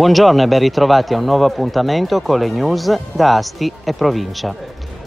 Buongiorno e ben ritrovati a un nuovo appuntamento con le news da Asti e provincia.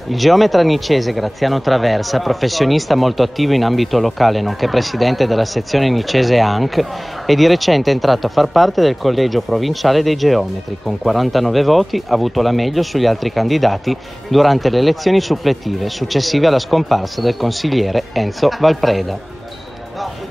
Il geometra nicese Graziano Traversa, professionista molto attivo in ambito locale nonché presidente della sezione nicese ANC, è di recente entrato a far parte del collegio provinciale dei geometri. Con 49 voti ha avuto la meglio sugli altri candidati durante le elezioni suppletive successive alla scomparsa del consigliere Enzo Valpreda.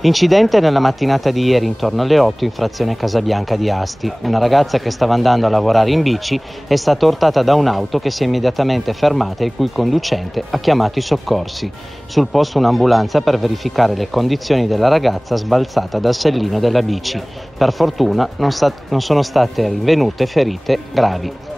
Incidente nella mattinata di ieri intorno alle 8 in frazione Casabianca di Asti. Una ragazza che stava andando a lavorare in bici è stata urtata da un'auto che si è immediatamente fermata e il cui conducente ha chiamato i soccorsi. Sul posto un'ambulanza per verificare le condizioni della ragazza sbalzata dal sellino della bici. Per fortuna non, non sono state rinvenute ferite gravi.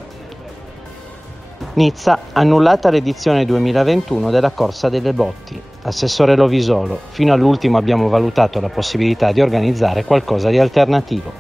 Nizza annullata l'edizione 2021 della Corsa delle Botti. Assessore Lovisolo, fino all'ultimo abbiamo valutato la possibilità di organizzare qualcosa di alternativo.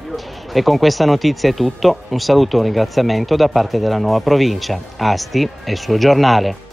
E con questa notizia è tutto, un saluto e un ringraziamento da parte della nuova provincia, Asti e il suo giornale.